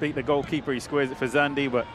beat the goalkeeper. He squares it for Zandi, but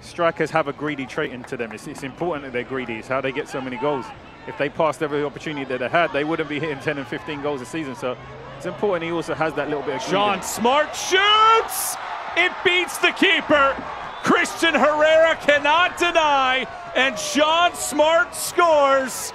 strikers have a greedy trait into them. It's, it's important that they're greedy. It's how they get so many goals. If they passed every opportunity that they had, they wouldn't be hitting 10 and 15 goals a season. So it's important he also has that little bit of. Shawn Smart shoots! It beats the keeper. Christian Herrera cannot deny, and Shawn Smart scores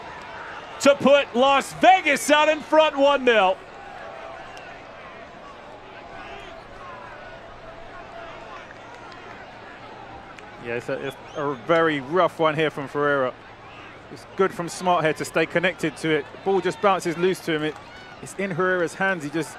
to put Las Vegas out in front 1 Yeah, it's a, it's a very rough one here from Ferreira. It's good from Smart here to stay connected to it. Ball just bounces loose to him. It, it's in Herrera's hands. He just